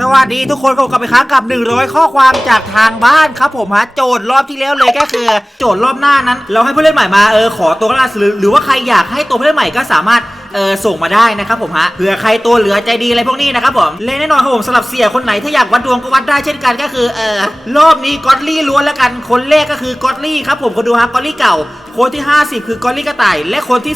สวัสดีทุกคนก็กลับไปค้างกับ 100 ข้อความจากทางบ้านครับผมฮะโจทย์รอบที่แล้วเลยก็คือ โจทย์รอบหน้านั้น เราให้ผู้เล่นใหม่มาเออขอตัวกระดาษหรือหรือว่าใครอยากให้ตัวผู้เล่นใหม่ก็สามารถ เออส่งมาได้นะครับผมฮะเผื่อใครตัวเหลือใจดีอะไรพวกนี้นะครับผมเล่นแน่นอนครับผมสำหรับเสียคนไหนถ้าอยากวัดดวงก็วัดได้เช่นกันก็คือเออรอบนี้กอตลี่ล้วนแล้วกันคนแรกก็คือกอตลี่ครับผมคนดูฮะกอตลี่เก่าคนที่ 50 คือกอลลี่กระต่าย และคนที่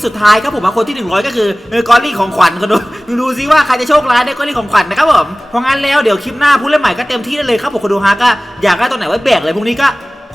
สุดท้ายครับผมคนที่ 100 ก็คือเออกอลลี่ของขวัญคนดูดูซิว่าใครจะโชคร้ายได้กอลลี่ของขวัญนะครับผมเพราะงั้นแล้วเดี๋ยวคลิปหน้าผู้เล่นใหม่ก็เต็มที่ได้เลยครับผมคนดูฮะก็อยากได้ตัวไหนไว้แบกเลยพวกนี้ก็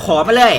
ขอมาเลย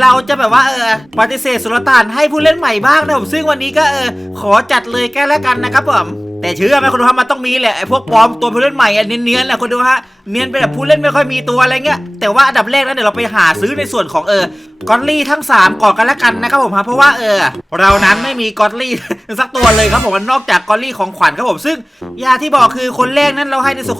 เราจะแบบว่าเออปฏิเสธสุลต่านให้ผู้เล่นใหม่บ้างนะผมซึ่งวันนี้ก็เออขอจัดเลยแก้แล้วกันนะครับผมแต่เชื่อไหมคนดูฮะมันต้องมีแหละไอ้พวกปลอมตัวผู้เล่นใหม่อะเนียนๆแหละคนดูฮะ เนียนเป็นแบบผู้เล่นไม่ค่อยมีตัวอะไรเงี้ยแต่ว่าอันดับแรกนะเดี๋ยวเราไปหาซื้อในส่วนของเออกอตลี่ทั้ง 3ก่อนกันแล้วกันนะครับผมฮะเพราะว่าเออเรานั้นไม่มีกอตลี่สักตัวเลยครับผมนอกจากกอตลี่ของขวัญครับผมซึ่งยาที่บอกคือคนแรกนั้นเราให้ในส่วน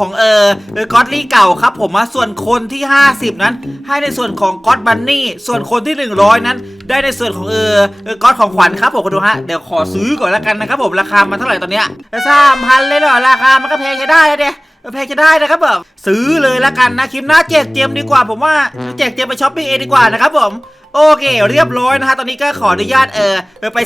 ของเออกอตลี่เก่าครับผมฮะส่วนคนที่ 50 นั้น ให้ในส่วนของกอตบันนี่ส่วนคนที่ 100 นั้น ได้ในส่วนของเออเออกอตของขวัญครับผมดูฮะเดี๋ยวขอซื้อก่อนแล้วกันนะครับผมราคามันเท่าไหร่ตอนเนี้ยสามพันเลยเหรอราคามันก็แพงใช้ได้แล้วเด้ แพงจะได้นะครับผมซื้อเลยละกันนะคลิปหน้าแจกเจมดีกว่า ผมว่าแจกเจมไปช้อปปิ้งเองดีกว่านะครับผมโอเค เรียบร้อยนะฮะตอนนี้ก็ขออนุญาตเออไป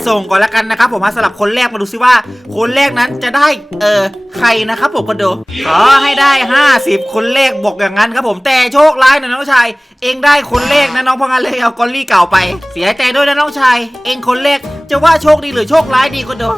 ส่งก่อนละกันนะครับผมฮะสำหรับคนแรกมาดูซิว่า คนแรกนั้นจะได้เออใครนะครับผมก็ดูขอให้ได้ 50 คนแรกบอกอย่างนั้นครับผมแต่โชคร้ายนะน้องชาย เองได้คนแรกนะน้องเพราะงั้นเลยเอากอลลี่เก่าไป เสียใจด้วยนะน้องชาย เองคนแรกจะว่าโชคดีหรือโชคร้ายดีก็ดู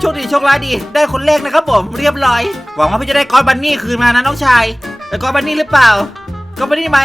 โชคดีโชคร้ายดี ได้คนแรกนะครับผมเรียบร้อย หวังว่าพี่จะได้กอนบันนี่คืนมานะน้องชายแต่กอนบันนี่หรือเปล่ากอนบันนี่ไหม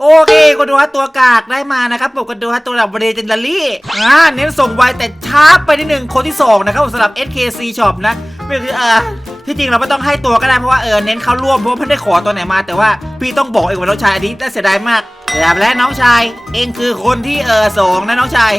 โอเคก็ดูฮะตัวกากได้มานะครับผมก็ดูฮะตัวแบบเรเจนดารี่อ่าเน้นส่งไวแต่ช้าไปนิดหนึ่งคนที่สองนะครับผมสำหรับ SKC Shop นะไม่คือเออที่จริงเราไม่ต้องให้ตัวก็ได้เพราะว่าเออเน้นเข้าร่วมเพราะว่าไม่ได้ขอตัวไหนมา แต่ว่าพี่ต้องบอกเองว่าน้องชายอันนี้น่าเสียดายมากแบบและน้องชาย เองคือคนที่เออสองนะน้องชาย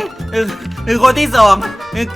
คือคนที่สอง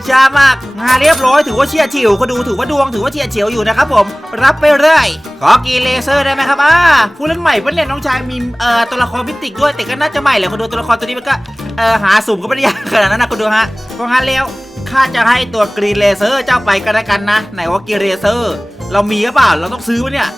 ช้ามากมานเรียบร้อยถือว่าเฉียดฉิวก็ดูถือว่าดวงถือว่าเฉียเฉียวอยู่นะครับผม รับไปเรื่อยขอกีเลเซอร์ได้ไหมครับอ่าผู้เล่นใหม่เพิ่งเล่นน้องชายมีเอ่อตัวละครพิติกด้วยแต่ก็น่าจะใหม่แหละคนดูตัวละครตัวนี้มันก็เอ่อหาสุ่มก็ไม่ได้ยากขนาดนั้นนะคนดูฮะเพราะงั้นแล้วข้าจะให้ตัวกรีเลเซอร์เจ้าไปก็แล้วกันนะ ไหนว่ากรีเลเซอร์ เรามีหรือเปล่าเราต้องซื้อวะเนี่ย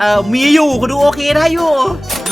เออมีอยู่คุณดูโอเคได้อยู่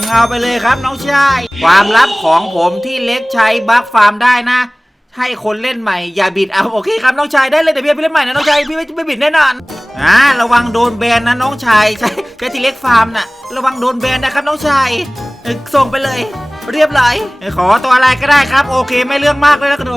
เอาไปเลยครับน้องชาย ความลับของผมที่เล็กใช้บัคฟาร์มได้นะ ให้คนเล่นใหม่อย่าบิดเอาโอเคครับน้องชายได้เลยเดี๋ยวพี่ไปเล่นใหม่นะน้องชายพี่ไม่ไม่บิดแน่นอนอ่าระวังโดนแบนนะน้องชายใช่ใช่ทีเล็กฟาร์มน่ะระวังโดนแบนนะครับน้องชายส่งไปเลย เรียบร้อยขอตัวอะไรก็ได้ครับ โอเคไม่เรื่องมากเลยนะคุณดู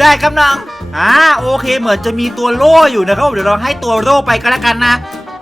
ได้ครับน้องอ่าโอเคเหมือนจะมีตัวโล่อยู่นะครับเดี๋ยวเราให้ตัวโล่ไปก็แล้วกันนะ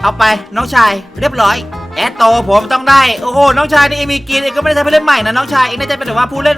เอาไปน้องชายเรียบร้อยแอดโตผมต้องได้ โอ้โหน้องชายนี่เองมีกินเองก็ไม่ได้ใช้ผู้เล่นใหม่นะน้องชายเองน่าจะเป็นแบบว่าผู้เล่น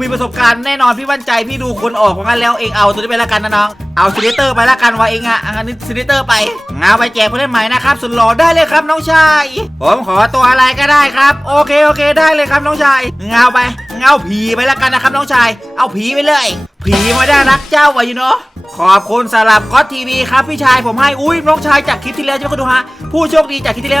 มีประสบการณ์แน่นอนพี่มั่นใจพี่ดูคนออกของกันแล้วเองเอาตัวนี้ไปแล้วกันนะน้องเอาซิลิเตอร์ไปแล้วกันว่าเองอะอันนี้ซิลิเตอร์ไปเอาไปแจกผู้เล่นใหม่นะครับสุดหล่อได้เลยครับน้องชายผมขอตัวอะไรก็ได้ครับ โอเคโอเคได้เลยครับน้องชายเงาไปเงาผีไปแล้วกันนะครับน้องชาย เอาผีไปเลย ผีมาได้รักเจ้าว้อยู่เนาะขอบคุณสำหรับก็ทีวีครับพี่ชายผมให้อุ้ยน้องชายจากคลิปที่แล้วใช่ไหมคุณดูฮะผู้โชคดีจากคลิปที่แล้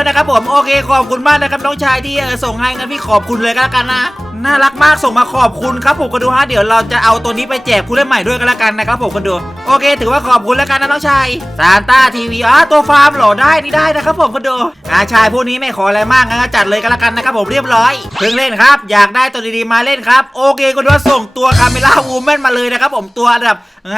วนะครับผมโอเคขอบคุณมากนะครับน้องชายที่ส่งให้งั้นพี่ขอบคุณเลยก็แล้วกันนะ น่ารักมากส่งมาขอบคุณครับผมก็ดูฮะเดี๋ยวเราจะเอาตัวนี้ไปแจกผู้เล่นใหม่ด้วยก็แล้วกันนะครับผมก็ดูโอเค ถือว่าขอบคุณแล้วกันนะน้องชายซานต้าทีวีอ๋อตัวฟาร์มเหรอได้นี่ได้นะครับผมก็ดูอาชายผู้นี้ไม่ขออะไรมากงั้นจัดเลยก็แล้วกันนะครับผมเรียบร้อยเพิ่งเล่นครับ อยากได้ตัวดีๆมาเล่นครับ โอเคก็ดูส่งตัวคาเมล่าวูแมนมาเลยนะครับผมตัวระดับง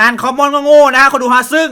านคอมมอนก็โง่นะคนดูฮะซึ่ง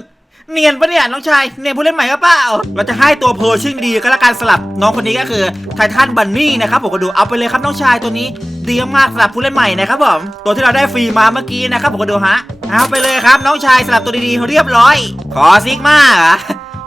เนียนปะเนี่ยน้องชายเนียนผู้เล่นใหม่ก็เปล่าเราจะให้ตัวเพอร์ชิ่งดีก็แล้วกันสลับน้องคนนี้ก็คือไททันบันนี่นะครับผมก็ดูเอาไปเลยครับน้องชายตัวนี้ดีมากสำหรับผู้เล่นใหม่นะครับผมตัวที่เราได้ฟรีมาเมื่อกี้นะครับผมก็ดูฮะเอาไปเลยครับน้องชายสลับตัวดีๆเรียบร้อย ขอซิกมา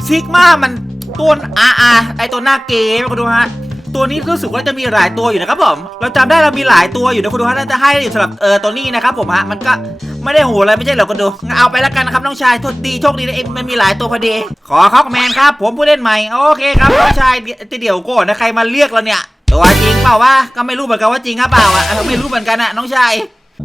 ซิกมามันตัวอาอาไอตัวหน้าเกมก็ดูฮะตัวนี้รู้สึกว่าจะมีหลายตัวอยู่นะครับผม เราจำได้เรามีหลายตัวอยู่นะคุณดูฮะน่าจะให้อยู่สำหรับเออตัวนี้นะครับผมฮะ มันก็ ไม่ได้โหอะไรไม่ใช่เหรอคุณดูงั้นเอาไปแล้วกันนะครับน้องชายโทษดีโชคดีนะเองมันมีหลายตัวพอดี ขอคอกแมนครับ ผมผู้เล่นใหม่โอเคครับน้องชายเดี๋ยวเดี๋ยวก่อนนะใครมาเรียกเราเนี่ยตัวจริงเปล่าวะก็ไม่รู้เหมือนกันว่าจริงหรือเปล่าอะไม่รู้เหมือนกันนะน้องชาย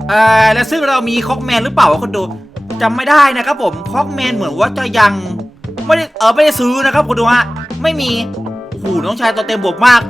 เออแล้วซึ่งเรามีคอกแมนหรือเปล่าวะคุณดูจำไม่ได้นะครับผมคอกแมนเหมือนว่าจะยังไม่ได้เออไม่ได้ซื้อนะครับคุณดูฮะไม่มีโอ้โหน้องชายตัวเต็มบกมาก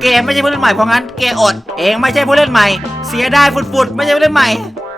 แกไม่ใช่ผู้เล่นใหม่เพราะงั้นแกอด เองไม่ใช่ผู้เล่นใหม่ เสียไดายฟุดๆไม่ใช่ผู้เล่นใหม่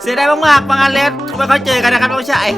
เสียดายมากๆบางอันแล้วไม่ค่อยเจอกันนะครับน้องชาย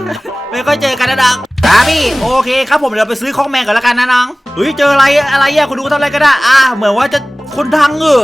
ไม่ค่อยเจอกันนะน้องครับพี่โอเคครับผมเดี๋ยวไปซื้อของแมงก่อนแล้วกันนะน้องเฮ้ยเจออะไรอะไรอะคุณดูทำอะไรก็ได้อะเหมือนว่าจะคนดังเหรอ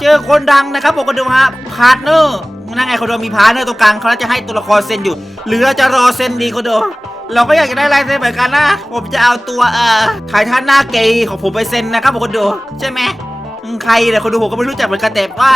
เจอคนดังนะครับผมก็ดูฮะพาร์ทเนอร์นั่นไงคนดูมีพาร์ทเนอร์ตรงกลางเขาจะให้ตัวละครเซ็นอยู่ หรือเราจะรอเซ็นดีคนดูเราก็อยากจะได้ลายเซ็นเหมือนกันนะ ผมจะเอาตัวเอ่อขายท่านหน้าเกย์ของผมไปเซ็นนะครับผมคนดูใช่ไหม ใครเนี่ยคนดูผมก็ไม่รู้จักเหมือนกันแต่ว่า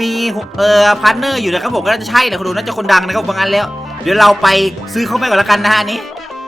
มีเอ่อพาร์ทเนอร์อยู่นะครับผมก็น่าจะใช่นะคนดูน่าจะคนดังนะครับผมบางอันแล้ว เดี๋ยวเราไปซื้อเข้าไปก่อนแล้วกันนะฮะนี้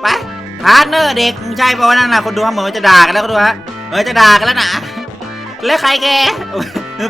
ไปพาร์ทเนอร์เด็กใช่ป่าะวะนั่นนะคนดูฮะเหมือนจะด่ากันแล้วคนดูฮะเหมือนจะด่ากันแล้วนะแล้วใครแก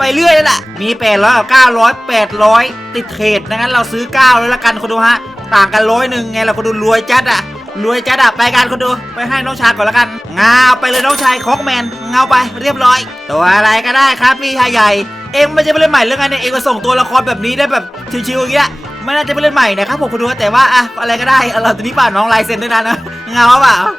ไปเรื่อยแล้วล่ะมี8 0 0กับ900 800ติดเทรดนะงั้นเราซื้อ9เลยละกันคนดูฮะต่างกันร้อยหนึ่งไงเราคนดูรวยจัดอะ รวยจัดอะไปกันคนดู ไปให้น้องชายก่อนละกันงาเอาไปเลยน้องชายคอกแมนเงาไปเรียบร้อย ตัวอะไรก็ได้ครับพี่ชายใหญ่ เองไม่ใช่ไปเล่นใหม่เรื่องไงเนี่ยเองมาส่งตัวละครแบบนี้ได้แบบชิวๆอย่างเงี้ยไม่น่าจะไปเล่นใหม่นะครับผมคุณดูแต่ว่าอะอะไรก็ได้เราตัวนี้ป่าน้องลายเซ็นด้วยนะนะเงาเปล่า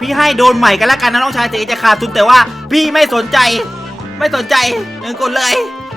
พี่ให้โดนใหม่กันละกันนะน้องชายถึงจะขาดทุนแต่ว่า พี่ไม่สนใจ ไม่สนใจเออกดเลย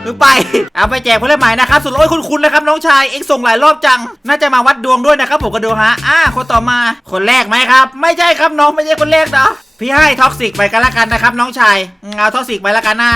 หรือไป เอาไปแจกผู้เล่นใหม่นะครับสุดโอ้ยคุณคุณนะครับน้องชายเอ็กส่งหลายรอบจัง น่าจะมาวัดดวงด้วยนะครับผมก็ดูฮะอ่าคนต่อมาคนแรกไหมครับ ไม่ใช่ครับน้องไม่ใช่คนแรกเนาะพี่ให้ท็อกซิกไปกันละกันนะครับน้องชายเอาท็อกซิกไปละกันนะ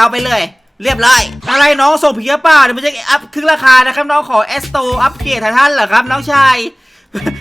เอาไปเลยเรียบร้อยอะไรน้องส่งผีหรือเปล่าเดี๋ยวไม่ใช่อัพครึ่งราคานะครับน้องขอเอสโตอัพเกรดททันเหรอครับน้องชาย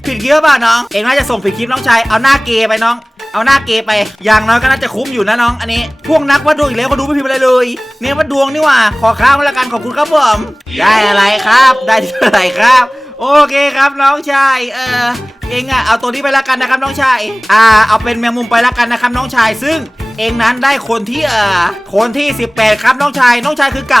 ผิดคลิปป่ะน้อง เองน่าจะส่งผิดคลิปน้องชาย เอาหน้าเกย์ไปน้อง เอาหน้าเกย์ไป อย่างน้อยก็น่าจะคุ้มอยู่นะน้อง อันนี้ พวกนักวัดดวงอีกแล้วก็ดูไม่ผิดอะไรเลย เนี่ยวัดดวงนี่ว่า ขอข้าวมาละกันขอบคุณครับผม ได้อะไรครับ ได้เท่าไหร่ครับ โอเคครับน้องชายเออเองอะเอาตัวนี้ไปละกันนะครับน้องชายอ่าเอาเป็นแมงมุมไปละกันนะครับน้องชายซึ่งเองนั้นได้คนที่เอ่อคนที่ 18 ครับน้องชายน้องชายคือกะ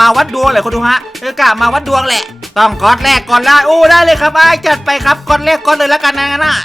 มาวัดดวงแหละคนดูฮะคือกะมาวัดดวงแหละ ต้องกอดแรกก่อนละโอ้ได้เลยครับไอ้จัดไปครับกอดแรกก่อนเลยละกันนะงั้นน่ะ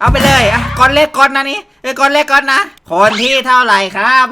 เอาไปเลยอะก่อนเลขก่อนนะนี่เออก่อนเลขก่อนนะคนที่เท่าไหร่ครับ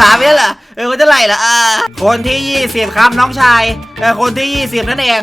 ถามไม่ได้เหรอเออคนเท่าไหล่ะเออคนที่ 20 ครับน้องชายเออคนที่ 20 นั่นเอง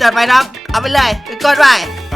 จัดไปน้องเอาไปเลยกดไป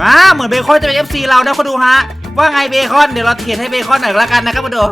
อ่าเหมือนเบคอนจะเป็น FC เรานะคนดูฮะ ว่าไงเบคอนเดี๋ยวเราเทให้เบคอนหน่อยล้วกันนะครับมาดู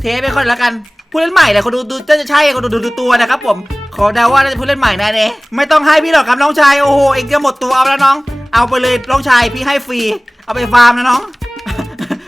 เทให้เบคอนล้วกันผู้เล่นใหม่แหละคนดูดูน่าจะใช่คนดูดูตัวนะครับผมขอเดาว่าน่าจะผู้เล่นใหม่น่เน่ไม่ต้องให้พี่หรอกครับน้องชายโอ้โหเองจะหมดตัวเอาแล้วน้อง เอาไปเลยน้องชายพี่ให้ฟรีเอาไปฟาร์มนะน้อง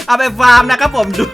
เอาไปฟาร์มนะครับผมดู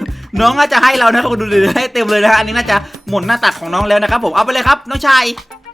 น้องน่าจะให้เรานะคนดูดูให้เต็มเลยนะฮะอันนี้น่าจะหมดหน้าตักของน้องแล้วนะครับผมเอาไปเลยครับน้องชาย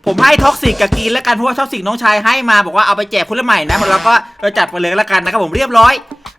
ผมให้ท็อกซิกกับกีนแล้วกันเพราะว่าท็อกซิกน้องชายให้มาบอกว่าเอาไปแจกผู้เล่นใหม่นะแล้วก็เราจัดไปเลยแล้วกันนะครับผมเรียบร้อย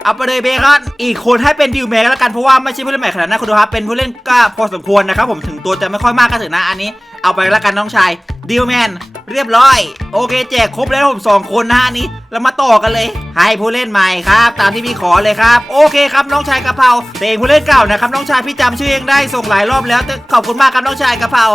เอาไปเลยเบคอนอีกคนให้เป็นดิวแมนแล้วกันเพราะว่าไม่ใช่ผู้เล่นใหม่ขนาดนั้นคุณดูครับเป็นผู้เล่นก็พอสมควรนะครับผมถึงตัวจะไม่ค่อยมากก็ถอะนะอันนี้ เอาไปแล้วกันน้องชาย ดิวแมนเรียบร้อย โอเคแจกครบแล้วผมสองคนนะอันนี้เรามาต่อกันเลย ให้ผู้เล่นใหม่ครับ ตามที่พี่ขอเลยครับ โอเคครับน้องชายกะเพราแต่เองผู้เล่นเก่านะครับน้องชายพี่จำชื่อเองได้ส่งหลายรอบแล้วขอบคุณมากครับน้องชายกะเพรา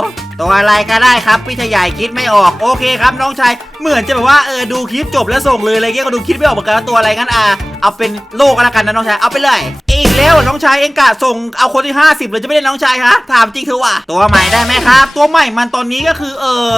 ตัวอะไรก็ได้ครับพี่ชายใหญ่คิดไม่ออกโอเคครับน้องชายเหมือนจะแบบว่าเออดูคลิปจบแล้วส่งเลยอะไรเงี้ยก็ดูคิดไม่ออกเหมือนกันว่าตัวอะไรงั้นอะเอาเป็นโลกก็แล้วกันนะน้องชายเอาไปเลยอีกแล้วน้องชายเองกะส่งเอาคนที่ 50เลยจะไม่ได้น้องชายฮะถามจริงเถอะว่ะตัวใหม่ได้ไหมครับ ตัวใหม่มันตอนนี้ก็คือเออ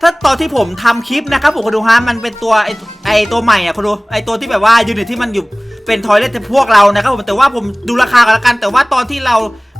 ถ้าตอนที่ผมทำคลิปนะครับผมคุณดูฮะมันเป็นตัวไอไอตัวใหม่อะคุณดูไอตัวที่แบบว่ายูนิตที่มันอยู่เป็นทอยเลทพวกเรานะครับผมแต่ว่าผมดูราคากันและกัน แต่ว่าตอนที่เรา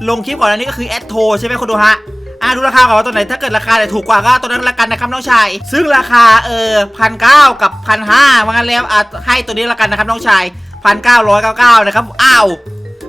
ลงคลิปก่อนอันนี้ก็คือแอดโทใช่ไหมคุณดูฮะ อ่าดูราคาก่อนว่าตัวไหนถ้าเกิดราคาเนี่ถูกกว่าก็ตัวนั้นละกันนะครับน้องชาย ซึ่งราคาเออพันเก้ากับพันห้าว่างั้นแล้วอะให้ตัวนี้ละกันนะครับน้องชายพันเก้าร้อยเก้าเก้านะครับอ้าว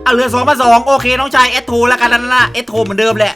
เอาเหลือสองมาสองโอเคน้องชายแอดโทละกันนั่นนะแอดโทเหมือนเดิมแหละ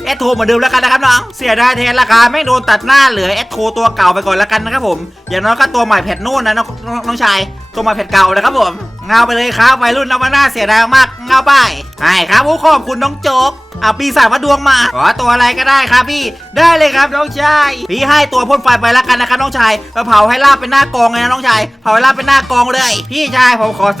เอสโทเหมือนเดิมแล้วกันนะครับน้อง เสียดายแทนราคาไม่โดนตัดหน้าเหลือเอสโทตัวเก่าไปก่อนแล้วกันนะครับผม อย่างน้อยก็ตัวใหม่แผ่นนู่นนะน้องน้องน้องชาย ตัวใหม่แผ่นเก่านะครับผม เงาไปเลยครับวัยรุ่นนวนาเสียดายมากเงาไปใช่ครับผู้ขอบคุณน้องโจ๊กอะปีศาจวัดดวงมาขอตัวอะไรก็ได้ครับพี่ ได้เลยครับน้องชายพี่ให้ตัวพ่นไฟไปแล้วกันนะครับน้องชายมาเผาให้ลาบเป็นหน้ากองเลยนะน้องชายเผาให้ลาบเป็นหน้ากองเลย พี่ชายผมขอส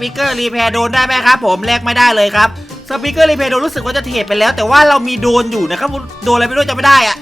ปีกเกอร์รีแพร์โดนได้ไหมครับผมแลกไม่ได้เลยครับสปีกเกอร์รีเพย์โดนรู้สึกว่าจะเทรดไปแล้ว แต่ว่าเรามีโดนอยู่นะครับโดนอะไรไม่รู้จำไม่ได้อะ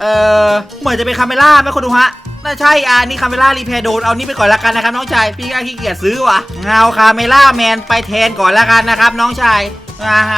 เออเหมือนจะเป็นคาเมล่าไหมคนดูฮะ น่าใช่อ่านี่คาเมล่ารีเพย์โดนเอานี่ไปก่อนละกันนะครับน้องชายพี่ก็ขี้เกียจซื้อว่ะเงาคาเมล่าแมนไปแทนก่อนละกันนะครับน้องชาย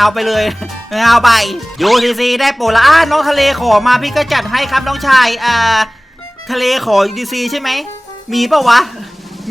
เอาไปเลย เอาไปยูทีซีได้โปรละอ่าน้องทะเลขอมาพี่ก็จัดให้ครับน้องชายอ่าทะเลขอยูทีซีใช่ไหมมีปล่าวะ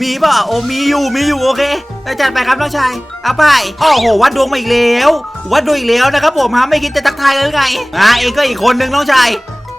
มีป่ะโอ้มีอยู่มีอยู่โอเคแล้จัดไปครับน้องชายเอาไปโอ้โหวัดดวงมาอีกแล้ว วัดดวงอีกแล้วนะครับผมฮะไม่คิดจะทักทายเลยไงอ่าเองก็อีกคนนึงน้องชาย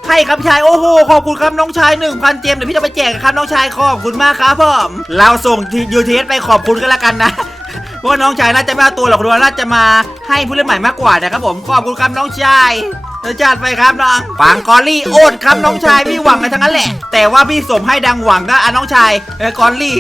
ใช่ครับพี่ชายโอ้โหขอบคุณครับน้องชาย 1,000 เจมส์เดี๋ยวพี่จะไปแจกครับน้องชายขอบคุณมากครับผมเราส่งยูทีเอสไปขอบคุณกันละกันนะเพราะว่าน้องชายน่าจะไม่เอาตัวหรอกดูว่าน่าจะมาให้ผู้เล่นใหม่มากกว่านะครับผมขอบคุณครับน้องชายออจัดไปครับน้องปังกอลลี่โอดครับน้องชายพี่หวังในทั้งนั้นแหละ แต่ว่าพี่สมให้ดังหวังก็อะน้องชายเออกอลลี่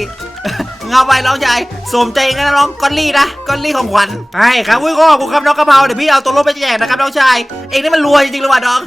เงาไปน้องชายสมใจเองนะน้องกอลลี่นะกอลลี่ของขวัญใช่ครับอุ้ยขอบคุณครับน้องกระเพราเดี๋ยวพี่เอาตัวรถไปแจกนะครับน้องชายเองนี่มันรวยจริงๆเลยว่ะน้อง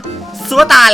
สุลต่าน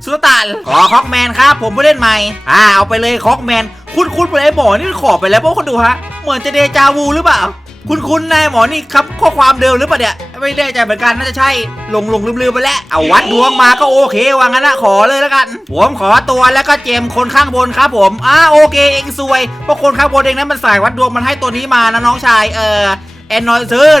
สุลต่านขอคอกแมนครับผมผู้เล่นใหม่ อ่าเอาไปเลยคอกแมน คุณคุณไปไอ้หมอนี่ขอไปแล้วเพราะคนดูฮะ เหมือนจะเดจาวูหรือเปล่า คุณคุณนายหมอนี่ครับข้อความเดิมหรือเปล่าเนี่ย ไม่แน่ใจเหมือนกันน่าจะใช่ ลงลงลืมลืมไปแล้ว เอาวัดดวงมาก็โอเควางั้นนะขอเลยแล้วกัน ผมขอตัวแล้วก็เจมคนข้างบนครับผมอ่าโอเคเองซวย เพราะคนข้างบนเองนั้นมันสายวัดดวงมันให้ตัวนี้มานะน้องชาย เออแอนนอยเซอร์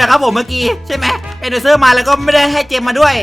นะครับผมเมื่อกี้ใช่ไหมแอนนอยเซอร์มาแล้วก็ไม่ได้ให้เจมมาด้วย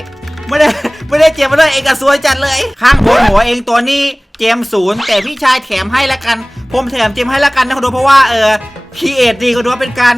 ไม่ได้ไม่ได้เจมมาด้วยเองก็ซวยจัดเลย ข้างบนหัวเองตัวนี้เจมศูนย์แต่พี่ชายแถมให้ล้วกัน ผมแถมเจมให้ล้วกันนะคุณดูเพราะว่าเออคีเอทดีก็ดูว่าเป็นการ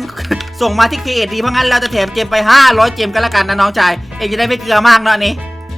ส่งมาที่คีเอทดีเพราะงั้นเราจะแถมเจมไป 500 เจมกันล้วกันนะน้องชายเองจะได้ไม่เกลือมากเนาะนี้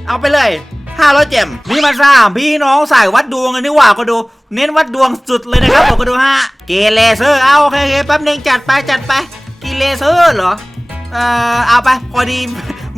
เอาไปเลย500เจมนี่มันสามพี่น้องสายวัดดวงกันนี่หว่าก็ดู เน้นวัดดวงสุดเลยนะครับผมก็ดูฮะเกเลเซอร์เอาโอเคโอเคแป๊บนึงจัดไปจัดไปกีเลเซอร์เหรอเอ่อเอาไปพอดี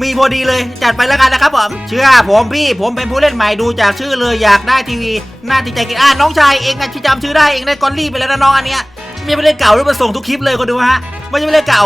มีพอดีเลยจัดไปแล้วกันนะครับผมเชื่อผมพี่ผมเป็นผู้เล่นใหม่ดูจากชื่อเลยอยากได้ทีวีหน้าติดใจกินอ่าน้องชายเองอะที่จำชื่อได้เองได้กอลลี่ไปแล้วนะน้องอันเนี้ยไม่เป็นเล่นเก่าหรือมาส่งทุกคลิปเลยคนดูฮะไม่ใช่เป็นเล่นเก่า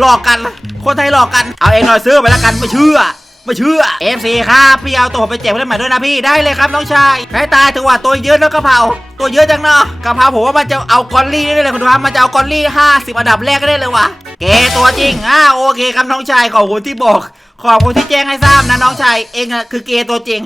หลอกกัน คนไทยหลอกกันเอาเองหน่อยซื้อไปแล้วกันไม่เชื่อไม่เชื่อ FC ครับพี่เอาตัวผมไปแจกผู้เล่นใหม่ด้วยนะพี่ได้เลยครับน้องชายให้ตายถือว่าตัวเยอะนะกะเพราตัวเยอะจังเนาะกะเพราผมว่ามันจะเอากอลลี่ได้เลยคุณดูครับมันจะเอากอลลี่ 50 อันดับแรกก็ได้เลยว่ะเกตัวจริงอ่าโอเคครับน้องชายขอบคุณที่บอก ขอบคุณที่แจ้งให้ทราบนะน้องชาย เองอะคือเกย์ตัวจริง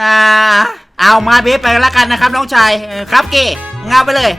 อ่า เอามาเบสไปแล้วกันนะครับ น้องชายเออครับเกย์งาไปเลย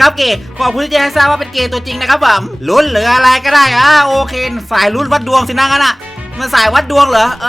ครับเกย์ขอบคุณที่แจ้งให้ทราบว่าเป็นเกย์ตัวจริงนะครับผมลุ้นหรืออะไรก็ได้อ่าโอเค สายลุ้นวัดดวงสินะงั้นอะมันสายวัดดวงเหรอ เอ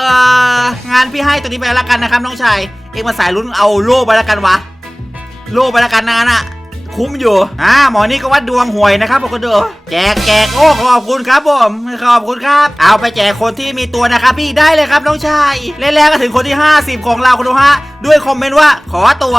องานพี่ให้ตัวนี้ไปแล้วกันนะครับ น้องชาย เองมาสายลุ้นเอาโล่ไปแล้วกันวะ โล่ไปแล้วกันนะงั้นอะ คุ้มอยู่อ่าหมอนี่ก็วัดดวงหวยนะครับผมก็ดูแจกแจกโอ้ขอบคุณครับผมขอบคุณครับ เอาไปแจกคนที่มีตัวนะครับพี่ได้เลยครับน้องชายแล้วก็ถึงคนที่ 50 ของเราคุณดูฮะด้วยคอมเมนต์ว่าขอตัว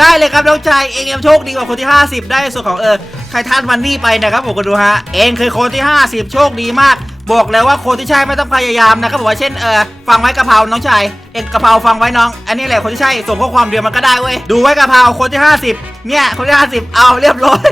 ได้เลยครับน้องชายเองยังโชคดีกว่าคนที่ 50 ได้ส่วนของเออไททันวันนี่ไปนะครับผมก็ดูฮะเองคือคนที่ 50 โชคดีมาก บอกแล้วว่าคนที่ใช่ไม่ต้องพยายามนะครับผมว่าเช่นเออฟังไว้กะเพราน้องชายเอ็งกะเพราฟังไว้น้อง อันนี้แหละคนที่ใช่ส่งข้อความเดียวมันก็ได้เว้ยดูไว้กะเพราคนที่ 50 เนี่ยคนที่50 เอาเรียบร้อย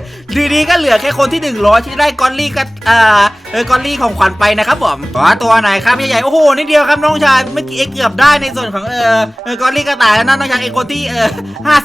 ดีๆก็เหลือแค่คนที่ 100 ที่ได้กอลลี่กับเออเออกอลลี่ของขวัญไปนะครับผมขอตัวไหนครับใหญ่ๆโอ้โหนิดเดียวครับน้องชายเมื่อกี้เอ็งเกือบได้ในส่วนของเออเออกอลลี่กระต่ายแล้วนะน้องชายเอ็งคนที่เออ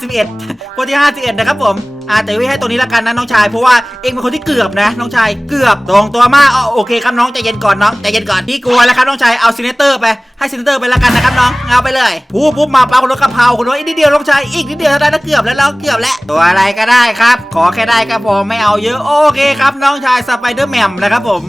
51 คนที่ 51 นะครับผม อ่าแต่วิให้ตัวนี้ละกันนะน้องชายเพราะว่าเองเป็นคนที่เกือบนะน้องชายเกือบตรงตัวมากอ๋อโอเคครับน้องใจเย็นก่อนน้องใจเย็นก่อนพี่กลัวแล้วครับน้องชายเอาซินเนเตอร์ไปให้ซินเนเตอร์ไปละกันนะครับน้องเอาไปเลยผู้ปุ๊บมาปาคนรถกะเพราคนว่าอีกนิดเดียวน้องชายอีกนิดเดียวเท่านั้นนะเกือบแล้วแล้วเกือบแล้วตัวอะไรก็ได้ครับ ขอแค่ได้ก็พอไม่เอาเยอะโอเคครับน้องชายสไปเดอร์แมมนะครับผม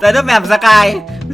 สไปเดอร์แมมสกาย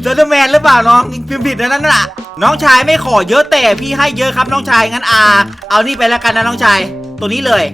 สไปเดอร์แมนหรือเปล่าน้องพิมพ์ผิดนะนั่นน่ะน้องชายไม่ขอเยอะแต่พี่ให้เยอะครับน้องชายงั้นอาเอานี่ไปล้วกันนะน้องชายตัวนี้เลย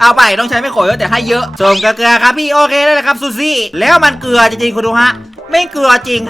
เอาไปต้องใช้ไม่ขอเยอะแต่ให้เยอะสมกับเกลือครับพี่โอเคได้แล้วครับซูซี่ แล้วมันเกลือจริงๆคุณดูฮะ ไม่เกลือจริง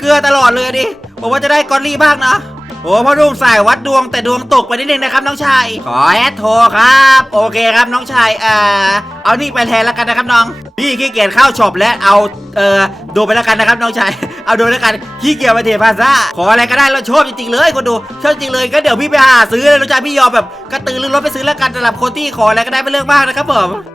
เกลือตลอดเลยดิบอกว่าจะได้กอรี่บ้างนะ โอ้พ่อดุงสายวัดดวงแต่ดวงตกไปนิดนึงนะครับน้องชาย ขอแอดโทรครับ โอเคครับน้องชายเอ่อเอานี่ไปแทนแล้วกันนะครับน้องพี่ขี้เกียจเข้าช็อปและเอาเอ่อดนไปแล้วกันนะครับน้องชายเอาดนแล้วกันขี้เกียจมาเทพาซ่าขออะไรก็ได้เราชอบจริงๆเลยคนดูชอบจริงเลยก็เดี๋ยวพี่ไปหาซื้อเลยน้องชายพี่ยอมแบบกระตือรือร้นไปซื้อแล้วกันสำหรับคนที่ขออะไรก็ได้ไม่เรื่องมากนะครับผม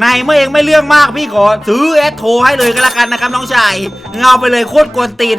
ในเมื่อเองไม่เรื่องมากพี่ขอซื้อแอดโทรให้เลยก็แล้วกันนะครับน้องชายเงาไปเลยโคตรกวนตีน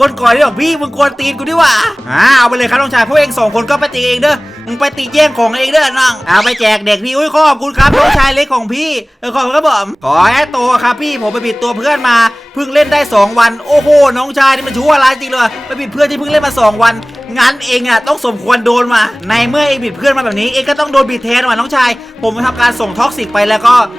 คนก่อนที่บอกพี่มึงกวนตีนกูดิว่าอ่าเอาไปเลยครับน้องชายพวกเองสองคนก็ไปตีเองเด้อมึงไปตีแย่งของเองเด้อน้องเอาไปแจกเด็กพี่อุ้ยขอบคุณครับน้องชายเล็กของพี่เออขอบคุณครับผมขอแอดโตครับพี่ผมไปปิดตัวเพื่อนมาเพิ่งเล่นได้ 2 วัน โอ้โหน้องชายนี่มันชั่วร้ายจริงเลยไปปิดเพื่อนที่เพิ่งเล่นมา 2 วัน งั้นเองอะต้องสมควรโดนมา ในเมื่อเองบิดเพื่อนมาแบบนี้เองก็ต้องโดนบิดแทนว่ะน้องชาย ผมทำการส่งท็อกซิกไปแล้วก็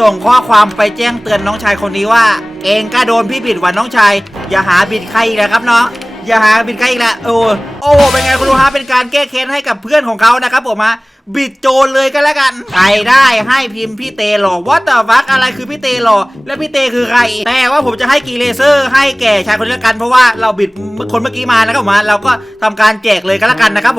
ส่งข้อความไปแจ้งเตือนน้องชายคนนี้ว่า เองก็โดนพี่บิดว่ะน้องชาย อย่าหาบิดใครอีกนะครับเนาะอย่าหาบิดใครอีกแล้วโอ้โอ้เป็นไงคุณรู้ฮะเป็นการแก้แค้นให้กับเพื่อนของเขานะครับผมฮะ บิดโจรเลยก็แล้วกันใครได้ให้พิมพ์พี่เตหรอว่าแต่ฟักอะไรคือพี่เตหรอแล้วพี่เตคือใคร แต่ว่าผมจะให้กีเลเซอร์ ให้แก่ชายคนนี้ละกันเพราะว่าเราบิดคนเมื่อกี้มานะครับผมเราก็ทำการแจกเลยก็แล้วกันนะครับผ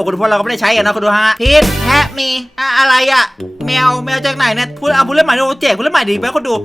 มคุณทุกคนเราก็ไม่ได้ใช้กันนะคุณดูฮะพีทแฮะมีอะอะไรอะแมวแมวจากไหนเนี่ยพูดเอาผู้เล่นใหม่ดูแจกผู้เล่นใหม่ดีไหมคนดู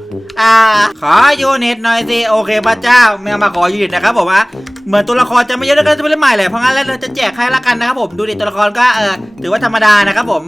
อ่าขอยูนิตหน่อยสิโอเคพระเจ้าแมวมาขอยูนิตนะครับผมฮะเหมือนตัวละครจะไม่เยอะแล้วก็จะไม่เล่นใหม่แหละเพราะงั้นแล้วเราจะแจกให้ละกันนะครับผมดูดิตัวละครก็เออถือว่าธรรมดานะครับผม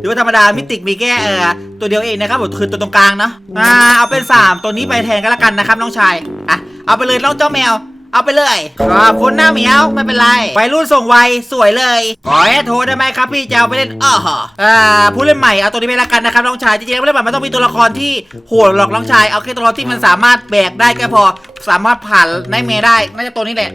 ถือว่าธรรมดามิติกมีแค่เออตัวเดียวเองนะครับผมคือตัวตรงกลางเนาะอ่าเอาเป็นสามตัวนี้ไปแทนกันละกันนะครับน้องชายอะเอาไปเลยน้องเจ้าแมว เอาไปเลยขอบคุณหน้าเหมียวไม่เป็นไรไปรุ่นส่งไวสวยเลยขอให้โทรได้ไหมครับพี่จะเอาไปเล่นอ้อหออ่าผู้เล่นใหม่เอาตัวนี้ไปละกันนะครับน้องชายจริงๆแล้วผู้เล่นใหม่มันต้องมีตัวละครที่โหดหรอกน้องชายเอาแค่ตัวละครที่มันสามารถแบกได้ก็พอสามารถผ่านในเมได้น่าจะตัวนี้แหละ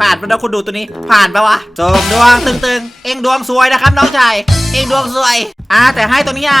ผ่านไปแล้วคุณดูตัวนี้ ผ่านปะวะส่งดวงตึงๆ เองดวงสวยนะครับน้องชายเองดวงสวยอ่าแต่ให้ตัวนี้อะ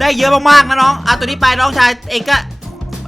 ได้เยอะมากๆนะน้องเอาตัวนี้ไปน้องชายเองก็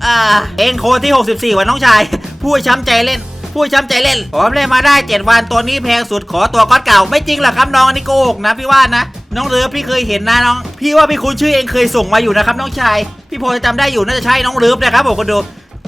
อ่าเองโคที่ 64วันน้องชายผู้ช้ำใจเล่น ผู้ช้ำใจเล่น ผมเล่นมาได้ 7 วันตัวนี้แพงสุดขอตัวก้อนเก่าไม่จริงหรอกครับน้องอันนี้โกหกนะพี่ว่านะ น้องเรือพี่เคยเห็นนะน้อง พี่ว่าพี่คุณชื่อเองเคยส่งมาอยู่นะครับน้องชาย พี่พอจะจำได้อยู่น่าจะใช่น้องเรือนะครับผมคนดู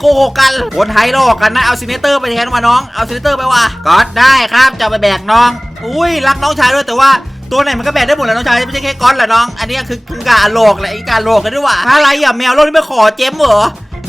โกหกกันคนไทยหลอกกันนะ เอาซินเนเตอร์ไปแทนมาน้อง เอาซินเนเตอร์ไปว่ะก็ได้ครับจะไปแบกน้อง อุ้ยรักน้องชายด้วยแต่ว่าตัวไหนมันก็แบกได้หมดแหละน้องชายไม่ใช่แค่ก้อนแหละน้อง อันนี้คือการโลกแหละอ้การโลกกันด้วยว่ะอะไรอะแมวโลกนี่ไม่ขอเจมเหรอ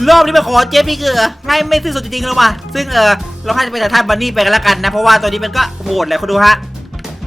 รอบนี้ไปขอเจฟพี่เกลือให้ไม่สิ้นสุดจริงๆแล้วว่ะซึ่งเออเราให้ไปแต่ท่านบันนี่ไปกันละกันนะ เพราะว่าตัวนี้มันก็โหดแหละคุณดูฮะ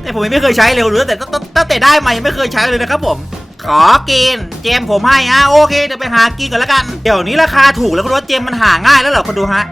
แต่ผมยังไม่เคยใช้เลยหรือแต่ตั้งแต่ได้มายังไม่เคยใช้เลยนะครับผม ขอกินเจมผมให้อะโอเคเดี๋ยวไปหากินก่อนละกัน เดี๋ยวนี้ราคาถูกแล้วคุณรู้ว่าเจมมันหาง่ายแล้วเหรอคุณดูฮะ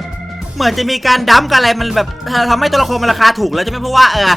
เหมือนจะมีการดั้มกันอะไรมันแบบทำให้ตัวละครมันราคาถูกแล้วใช่ไหมเพราะว่าเออ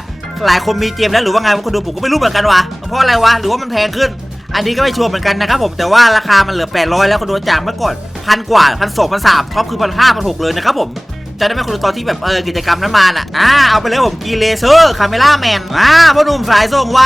หลายคนมีเจมแล้วหรือว่าไงวะคุณดูผมก็ไม่รู้เหมือนกันวะเพราะอะไรวะหรือว่ามันแพงขึ้นอันนี้ก็ไม่ชัวร์เหมือนกันนะครับผมแต่ว่าราคามันเหลือ 800 แล้วคุณดูจากเมื่อก่อน พันกว่าพันสองพันสามท็อปคือพันห้าพันหกเลยนะครับผมจะได้ไหมคุณตอนที่แบบเออกิจกรรมนั้นมาน่ะอ่าเอาไปเลยผมกีเลเซอร์คาเมล่าแมนอ่าพ่อหนุ่มสายส่งไว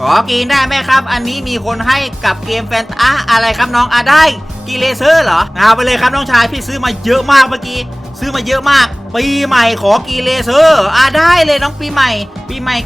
ขอกินได้ไหมครับ อันนี้มีคนให้กับเกมแฟนอะอะไรครับน้องอะได้กีเลเซอร์เหรอเอาไปเลยครับน้องชายพี่ซื้อมาเยอะมากเมื่อกี้ซื้อมาเยอะมาก ปีใหม่ขอกีเลเซอร์อะได้เลยน้องปีใหม่ ปีใหม่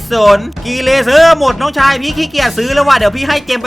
9870กีเลเซอร์หมดน้องชายพี่ขี้เกียจซื้อแล้วว่ะเดี๋ยวพี่ให้เจมไป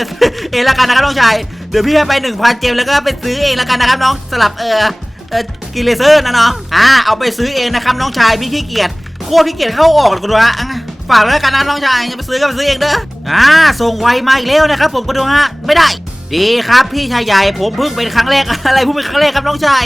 เองละกันนะครับน้องชาย เดี๋ยวพี่ให้ไป 1,000 เจมแล้วก็ไปซื้อเองละกันนะครับน้องสลับเออเออกีเลเซอร์นะน้องอ่าเอาไปซื้อเองนะครับน้องชายพี่ขี้เกียจโคตรขี้เกียจเข้าออกเลยคุณดูฮะอะฝากแล้วกันนะน้องชายจะไปซื้อก็ไปซื้อเองเด้ออ่าส่งไวมาอีกแล้วนะครับ ผมก็ดูฮะไม่ได้ ดีครับพี่ชายใหญ่ผมเพิ่งเป็นครั้งแรกอะไรเพิ่งเป็นครั้งแรกครับน้องชาย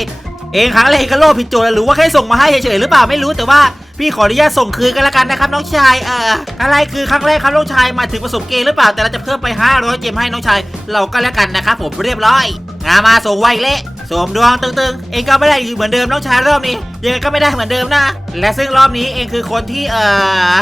เองครั้งแรกก็โลภผิดโจทย์หรือว่าแค่ส่งมาให้เฉยๆหรือเปล่าไม่รู้แต่ว่า พี่ขออนุญาตส่งคืนกันละกันนะครับน้องชายเอ่ออะไรคือครั้งแรกครับน้องชายมาถึงประสบเกณฑ์หรือเปล่าแต่เราจะเพิ่มไป 500 เจมให้น้องชายเราก็แล้วกันนะครับผมเรียบร้อยงามาส่งไวเละสวมดวงตึงๆ เองก็ไม่ได้อยู่เหมือนเดิมน้องชายรอบนี้ยังไงก็ไม่ได้เหมือนเดิมนะ และซึ่งรอบนี้เองคือคนที่เอ่อ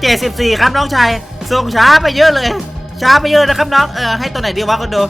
เจ็ดสิบสี่ครับน้องชายส่งช้าไปเยอะเลย ช้าไปเยอะนะครับน้องเออให้ตัวไหนดีวะคนดู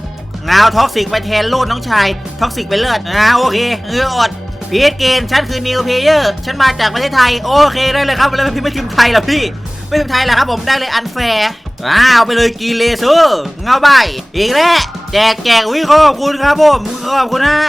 เงาท็อกซิกไปแทนโลดน้องชายท็อกซิกไปเลือดอ่าโอเคเอออด พีทเกนฉันคือนิวเพเยอร์ฉันมาจากประเทศไทย โอเคได้เลยครับแล้วพี่ไม่ทีมไทยหรอพี่ ไม่ทีมไทยหรอครับผมได้เลยอันแฟร์ว้าวไปเลยกีเลเซอร์เงาใบอีกแล้วแจกแจกวิขอบคุณครับผมขอบคุณฮะ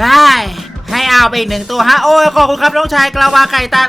ได้ให้เอาไปหนึ่งตัวฮะโอ้ยขอบคุณครับน้องชายกลาวาไก่ตัน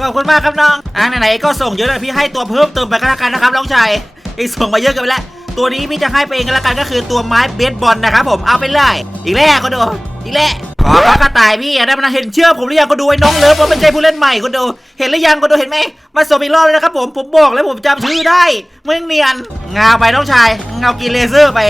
ขอบคุณมากครับน้องอ่าไหนๆก็ส่งเยอะเลยพี่ให้ตัวเพิ่มเติมไปก็แล้วกันนะครับน้องชายอีกส่งมาเยอะกันไปแล้วตัวนี้พี่จะให้ไปเองก็แล้วกันก็คือตัวไม้เบสบอลนะครับผมเอาไปเลยอีกแล้วก็ดูอีกแล้ว ขอพระกระต่ายพี่อยากได้มันเห็นเชื่อผมหรือยังก็ดูไอ้น้องเลิฟว่ามันใช่ผู้เล่นใหม่ก็ดู เห็นหรือยังก็ดูเห็นไหมมาส่งอีกรอบเลยนะครับผมผมบอกแล้วผมจำชื่อได้ม่ต้องเนียนเงาไปน้องชายเงากินเลเซอร์ไป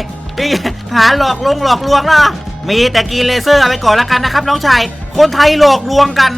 หาหลอกลวงหลอกลวงนะมีแต่กินเลเซอร์ไปก่อนแล้วกันนะครับน้องชายคนไทยหลอกลวงกัน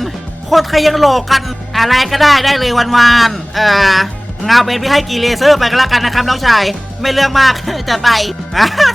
คนไทยยังหลอกกันอะไรก็ได้ได้เลยวันๆเอ่อ เงาเป็นพี่ให้กีเลเซอร์ไปก็แล้วกันนะครับน้องชาย ไม่เรื่องมาก จะไป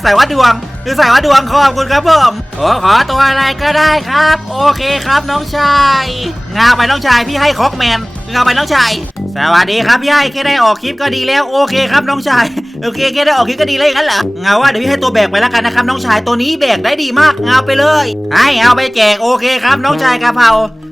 ใส่วัดดวงหรือใส่วัดดวงขอบคุณครับผมโอ้ขอตัวอะไรก็ได้ครับ โอเคครับน้องชายเงาไปน้องชายพี่ให้คอกแมนเงาไปน้องชายสวัสดีครับพี่ให้แค่ได้ออกคลิปก็ดีแล้วโอเคครับน้องชายโอเคแค่ได้ออกคลิปก็ดีแล้วอย่างนั้นเหรอเงาว่าเดี๋ยวพี่ให้ตัวแบกไปแล้วกันนะครับน้องชายตัวนี้แบกได้ดีมากเงาไปเลยให้เอาไปแจกโอเคครับน้องชายกะเพรา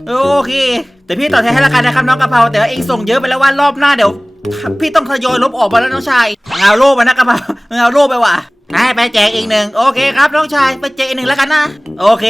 โอเคแต่พี่ต่อแทนให้แล้วกันนะครับน้องกะเพราแต่ว่าเองส่งเยอะไปแล้วว่ารอบหน้าเดี๋ยว พี่ต้องทยอยลบออกมาแล้วน้องชายเงาโล่ไปนะกระเป๋าเงาโล่ไปว่ะให้ไปแจกอีกหนึ่งโอเคครับน้องชายไปแจกอีกหนึ่งแล้วกันนะ โอเค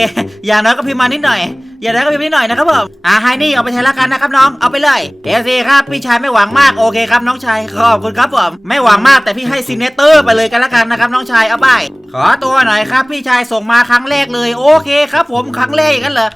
อย่างน้อยก็พิมพ์มานิดหน่อย อย่าได้ก็มีนิดหน่อยนะครับผมอ่าให้นี่เอาไปใช้ละกันนะครับน้องเอาไปเลยเอซีครับพี่ชายไม่หวังมากโอเคครับน้องชายขอบคุณครับผมไม่หวังมากแต่พี่ให้ซินเนเตอร์ไปเลยกันละกันนะครับน้องชายเอาไป ขอตัวหน่อยครับพี่ชายส่งมาครั้งแรกเลยโอเคครับ ผมครั้งแรกอย่างนั้นเหรอ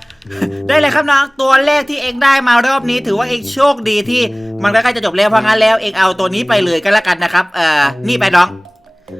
ได้เลยครับน้องตัวแรกที่เองได้มารอบนี้ถือว่าเองโชคดีที่มันใกล้ๆจะจบแล้วเพราะงั้นแล้วเองเอาตัวนี้ไปเลยกันละกันนะครับเอ่อนี่ไปน้อง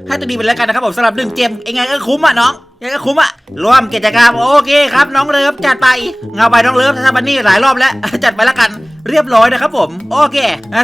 ให้ตัวนี้ไปแล้วกันนะครับผมสำหรับหนึ่งเจมเองไงก็คุ้มอะน้องยังไงก็คุ้มอะร่วมกิจกรรมโอเคครับน้องเลิฟจัดไปเงาไปน้องเลิฟถ้าบันนี่หลายรอบแล้ว จัดไปแล้วกันเรียบร้อยนะครับผม โอเค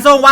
ส่งไว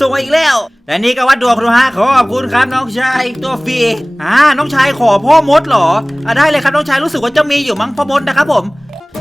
ส่งไวอีกแล้วและนี่ก็วัดดวงคุณฮะขอบคุณครับน้องชายตัวฟรีอ่าน้องชายขอพ่อมดเหรออะได้เลยครับน้องชายรู้สึกว่าจะมีอยู่มั้งพ่อมดนะครับผม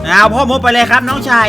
เอาพ่อมดไปเลยครับน้องชาย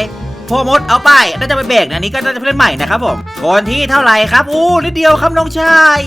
พ่อมดเอาไปน่าจะไปเบรกนะนนี้ก็น่าจะเล่นใหม่นะครับผมคนที่เท่าไหร่ครับอู้นิดเดียวครับน้องชาย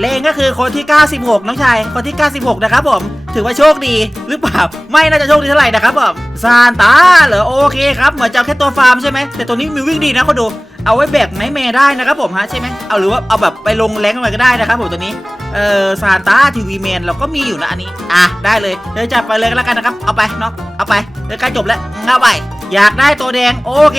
เลงก็คือคนที่ 96 น้องชาย คนที่ 96 นะครับผม ถือว่าโชคดีหรือเปล่า ไม่น่าจะโชคดีเท่าไหร่นะครับผมซานตาเหรอโอเคครับ เหมือนจะเอาแค่ตัวฟาร์มใช่ไหม แต่ตัวนี้มีวิ่งดีนะเขาดู เอาไว้แบกไนท์แมร์ได้นะครับผมฮะใช่ไหมเอาหรือว่าเอาแบบไปลงแรงอะไรก็ได้นะครับผมตัวนี้ เออซานตาทีวีแมนเราก็มีอยู่นะอันนี้ อะได้เลย เดี๋ยวจัดไปเลยก็แล้วกันนะครับ เอาไปเนาะ เอาไปเดี๋ยวใกล้จบแล้วเอาไป อยากได้ตัวแดง โอเค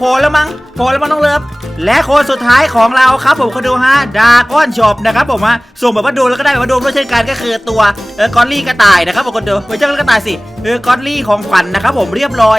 พอแล้วมั้ง พอแล้วมั้งน้องเลิฟ และคนสุดท้ายของเราครับผมคนดูฮะดาก้อนช็อปนะครับผมฮะส่งแบบว่าดูแล้วก็ได้แบบว่าดูด้วยเช่นกันก็คือตัวเออกอลลี่กระต่ายนะครับผมคนดูไม่ใช่กระต่ายสิเออกอลลี่ของขวัญนะครับผมเรียบร้อย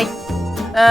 เอ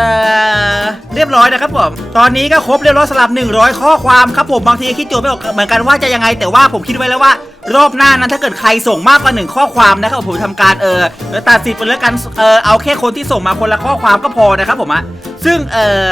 อเรียบร้อยนะครับผม ตอนนี้ก็ครบเรียบร้อยสำหรับ 100 ข้อความครับผมบางทีคิดโจทย์ไม่ออกเหมือนกันว่าจะยังไง แต่ว่าผมคิดไว้แล้วว่า รอบหน้านั้นถ้าเกิดใครส่งมากกว่าหนึ่งข้อความนะครับผมทำการเออตัดสิทธิ์ไปแล้วกันเออเอาแค่คนที่ส่งมาคนละข้อความก็พอนะครับผมอะซึ่งเออ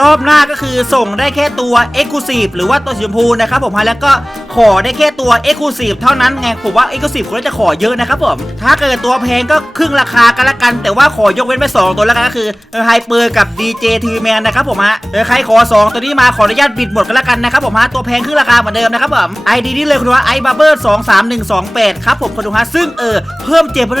รอบหน้าก็คือส่งได้แค่ตัว e x c l u s i v e หรือว่าตัวสีชมพูนะครับผมฮะแล้วก็ ขอได้แค่ตัว e x c l u s i v e เท่านั้นไงผมว่า e x c l u s i v e คนน่าจะขอเยอะนะครับผม ถ้าเกิดตัวแพงก็ครึ่งราคากันละกัน แต่ว่าขอยกเว้นไป 2 ตัวแล้วกันก็คือไฮเปอร์กับ DJ t v m a n นะครับผมฮะใครขอ 2 ตัวนี้มาขออนุญาตบิดหมดกันละกันนะครับผมฮะตัวแพงครึ่งราคาเหมือนเดิมนะครับผม ID นี้เลยคุณว่า i b a r b e r 2 3 1 2 8ครับผมคุณดูฮะซึ่งเออเพิ่มเจมไปด้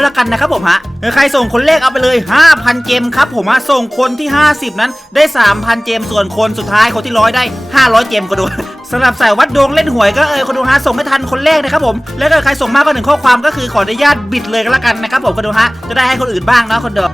วยละกันนะครับผมฮะใครส่งคนแรกเอาไปเลย 5,000 เจมครับผมฮะส่งคนที่ 50 นั้นได้ 3,000 เจมส่วนคนสุดท้ายคนที่ร้อยได้ 500 เจมก็ดู สำหรับสายวัดดวงเล่นหวยก็เออคนดูฮะส่งไม่ทันคนแรกนะครับผมแล้วก็ใครส่งมากกว่าหนึ่งข้อความก็คือขออนุญาตบิดเลยก็แล้วกันนะครับผมคนดูฮะจะได้ให้คนอื่นบ้างเนาะคนเดียว